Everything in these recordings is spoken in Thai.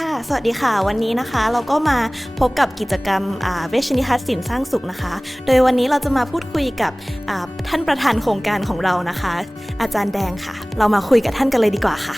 ค่ะ สวัสดีค่ะ วันนี้นะคะ เราก็มาพบกับกิจกรรมอ่าเวชนิทัศน์สินสร้างสุขนะคะ โดยวันนี้เราจะมาพูดคุยกับอ่าท่านประธานโครงการของเรานะคะ อาจารย์แดงค่ะ เรามาคุยกับท่านกันเลยดีกว่าค่ะ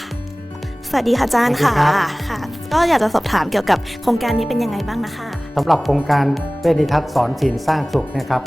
สวัสดีค่ะอาจารย์ค่ะสวัสดีครับค่ะ ก็อยากจะสอบถามเกี่ยวกับโครงการนี้เป็นยังไงบ้างนะคะสำหรับโครงการเวชนิทัศน์สอนศิลป์สร้างสุขเนะครับ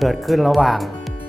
เกิดขึ้นระหว่าง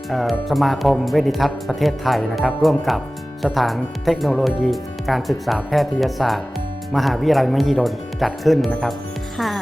เอ่อสมาคมเวชนิทัศน์ประเทศไทยนะครับ ร่วมกับสถานเทคโนโลยี การศึกษาแพทยศาสตร์ มหาวิทยาลัยมหิดลจัดขึ้นนะครับค่ะ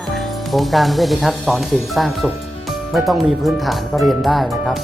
โครงการเวชนิทัศน์สอนศิลป์สร้างสุข ไม่ต้องมีพื้นฐานก็เรียนได้นะครับ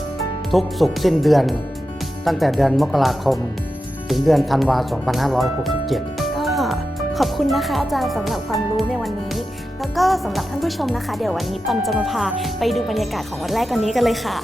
ทุกสุขสิ้นเดือน ตั้งแต่เดือนมกราคม ถึงเดือนธันวาคม2567 ก็ขอบคุณนะคะ อาจารย์สำหรับความรู้ในวันนี้ แล้วก็สำหรับท่านผู้ชมนะคะ เดี๋ยววันนี้ปันจะมาพาไปดูบรรยากาศของวันแรกวันนี้กันเลยค่ะ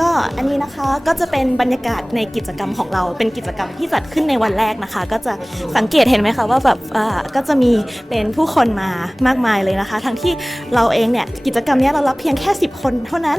ก็อันนี้นะคะก็จะเป็นบรรยากาศในกิจกรรมของเรา เป็นกิจกรรมที่จัดขึ้นในวันแรกนะคะ ก็จะสังเกตเห็นไหมคะว่าแบบอ่าก็จะมีเป็นผู้คนมามากมายเลยนะคะ ทั้งที่เราเองเนี่ยกิจกรรมเนี้ยเรารับเพียงแค่ 10 คนเท่านั้น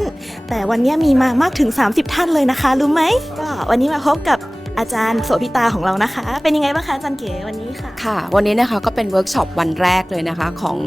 แต่วันเนี้ยมีมามากถึง 30 ท่านเลยนะคะรู้ไหมก็วันนี้มาพบกับ อาจารย์โสภิตาของเรานะคะ เป็นยังไงบ้างคะอาจารย์เก๋วันนี้ค่ะ ค่ะ วันนี้นะคะก็เป็นเวิร์กช็อปวันแรกเลยนะคะของ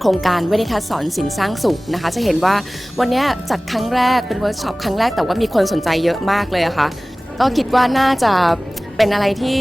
โครงการเวนิทัศน์สอนศิลป์สร้างสุขนะคะ จะเห็นว่าวันนี้จัดครั้งแรกเป็นเวิร์กช็อปครั้งแรกแต่ว่ามีคนสนใจเยอะมากเลยะคะ่ะ ก็คิดว่าน่าจะเป็นอะไรที่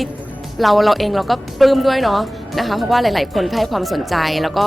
เราเราเองเราก็ปลื้มด้วยเนาะนะคะ เพราะว่าหลาย ๆ คนให้ความสนใจแล้วก็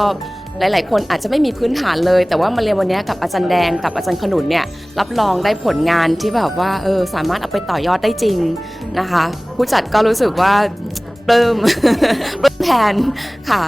หลาย ๆ คนอาจจะไม่มีพื้นฐานเลย แต่ว่ามาเรียนวันนี้กับอาจารย์แดงกับอาจารย์ขนุนเนี่ยรับรองได้ผลงานที่แบบว่าเออสามารถเอาไปต่อยอดได้จริงนะคะ ผู้จัดก็รู้สึกว่าปลื้มปลื้มแทนค่ะ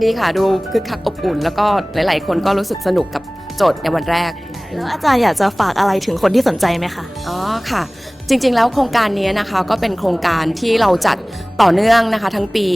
นี่ค่ะดูคึกคักอบอุ่น แล้วก็หลาย ๆ คนก็รู้สึกสนุกกับโจทย์ในวันแรก แล้วอาจารย์อยากจะฝากอะไรถึงคนที่สนใจไหมคะ อ๋อค่ะ จริงๆแล้วโครงการนี้นะคะก็เป็นโครงการที่เราจัดต่อเนื่องนะคะทั้งปี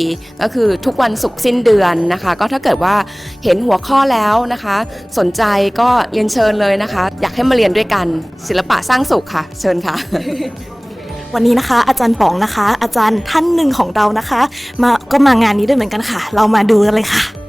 ก็คือทุกวันศุกร์สิ้นเดือนนะคะ ก็ถ้าเกิดว่าเห็นหัวข้อแล้วนะคะ สนใจก็เรียนเชิญเลยนะคะ อยากให้มาเรียนด้วยกันศิลปะสร้างสุขค่ะ เชิญค่ะ วันนี้นะคะอาจารย์ป๋องนะคะ อาจารย์ท่านหนึ่งของเรานะคะ มาก็มางานนี้ด้วยเหมือนกันค่ะ เรามาดูกันเลยค่ะ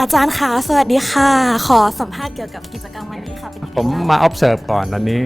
อาจารย์คะสวัสดีค่ะ ขอสัมภาษณ์เกี่ยวกับกิจกรรมวันนี้ค่ะเป็นยังไงผมบ้าง มา observe ก่อนตอนนี้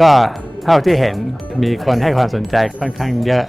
ก็เท่าที่เห็นมีคนให้ความสนใจค่อนข้างเยอะ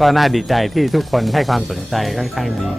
ก็น่าดีใจที่ทุกคนให้ความสนใจค่อนข้างดี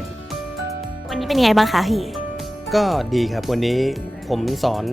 วันนี้เป็นยังไงบ้างคะพี่ ก็ดีครับวันนี้ผมสอน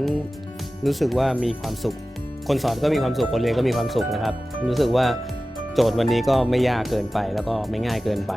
รู้สึกว่ามีความสุข คนสอนก็มีความสุขคนเรียนก็มีความสุขนะครับ รู้สึกว่า โจทย์วันนี้ก็ไม่ยากเกินไปแล้วก็ไม่ง่ายเกินไป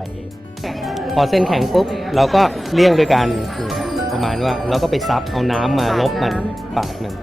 พอเส้นแข็งปุ๊บเราก็เลี่ยงโดยการนี่ครับประมาณว่าเราก็ไปซับเอาน้ำมาลบมันปาดมัน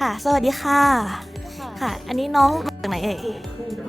ค่ะ สวัสดีค่ะ ค่ะ อันนี้น้องมาจากไหนเอ่ย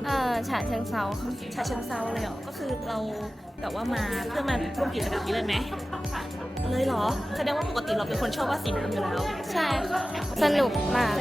เอ่อฉะเชิงเซาค่ะชาเชิงเซาเลยเหรอ ก็คือเราแบบว่ามาเพื่อมาร่วมกิจกรรมนี้เลยไหมเลยเหรอ แสดงว่าปกติเราเป็นคนชอบวาดสีน้ำอยู่แล้ว ใช่ค่ะสนุกมาก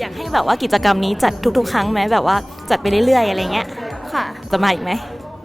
อยากให้แบบว่ากิจกรรมนี้จัดทุก ๆ ครั้งไหมแบบว่าจัดไปเรื่อยๆอะไรเงี้ย ค่ะ จะมาอีกไหม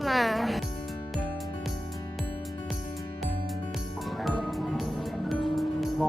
มา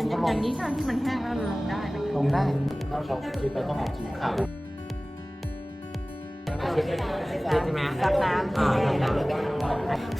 อย่างนี้การที่มันแห้งแล้วลงได้ลงได้ เราเราคิดเราต้องเอาสีขาว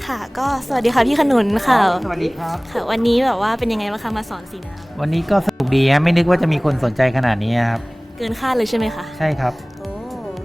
ค่ะ ก็สวัสดีค่ะพี่ขนุนค่ะ สวัสดีครับ ค่ะวันนี้แบบว่าเป็นยังไงบ้างคะมาสอนสีน้วันนี้ก็สนุกดีฮะไม่นึกว่าจะมีคนสนใจขนาดนี้ครับำเกินคาดเลยใช่ไหมคะ ใช่ครับ โอ้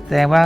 แสดงว่า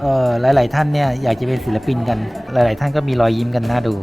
เอ่อหลาย ๆ ท่านเนี่ยอยากจะเป็นศิลปินกัน หลาย ๆ ท่านก็มีรอยยิ้มกันน่าดู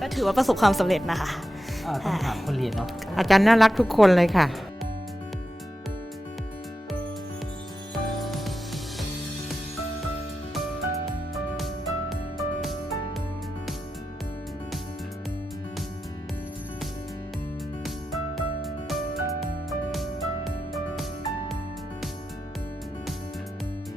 ก็ถือว่าประสบความสำเร็จนะคะ ต้องถามคนเรียนเนาะอาจารย์น่ารักทุกคนเลยค่ะ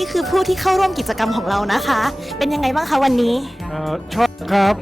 นี่คือผู้ที่เข้าร่วมกิจกรรมของเรานะคะ เป็นยังไงบ้างคะวันนี้ เอ่อชอบครับ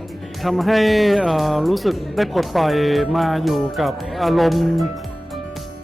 ทำให้เอ่อรู้สึกได้ปลดปล่อยมาอยู่กับอารมณ์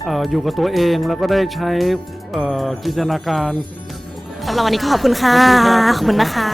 เอ่ออยู่กับตัวเองแล้วก็ได้ใช้เอ่อจินตนาการ สำหรับวันนี้ก็ขอบคุณค่ะขอบคุณนะคะ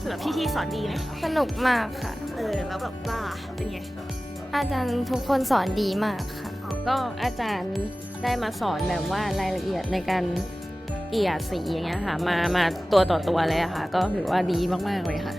สำหรับพี่ที่สอนดีไหมสนุกมากค่ะ เออ แล้วแบบว่าเป็นไง อาจารย์ทุกคนสอนดีมากค่ะ ก็อาจารย์ได้มาสอนแบบว่ารายละเอียดในการเอียดสีอย่างเงี้ยค่ะ มามาตัวต่อตัวเลยอะค่ะ ก็ถือว่าดีมาก ๆ เลยค่ะ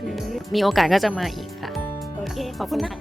มีโอกาสก็จะมาอีกค่ะ โอเค ขอบคุณค่ะ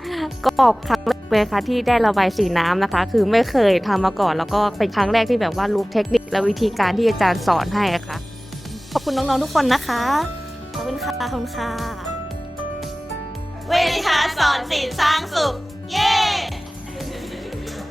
ก็ครั้งแรกเลยค่ะที่ได้ระบายสีน้ำนะคะ คือไม่เคยทำมาก่อน แล้วก็เป็นครั้งแรกที่แบบว่ารู้เทคนิคและวิธีการที่อาจารย์สอนให้อะค่ะ ขอบคุณน้องๆทุกคนนะคะ ขอบคุณค่ะขอบคุณค่ะ เวนิทาสอนศิลสร้างสุขเย้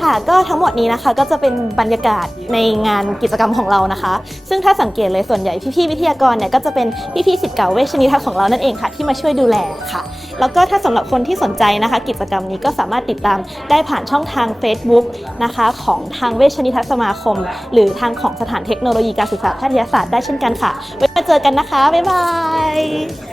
ค่ะก็ทั้งหมดนี้นะคะก็จะเป็นบรรยากาศในงานกิจกรรมของเรานะคะ ซึ่งถ้าสังเกตเลยส่วนใหญ่พี่ๆวิทยากรเนี่ยก็จะเป็นพี่ๆสิทธิ์เก่าเวชนิทัศน์ของเรานั่นเองค่ะ ที่มาช่วยดูแลค่ะ แล้วก็ถ้าสำหรับคนที่สนใจนะคะ กิจกรรมนี้ก็สามารถติดตามได้ผ่านช่องทาง Facebook นะคะของทางเวชนิทัศน์สมาคม หรือทางของสถานเทคโนโลยีการศึกษาแพทยศาสตร์ได้เช่นกันค่ะไว้มาเจอกันนะคะบ๊ายบาย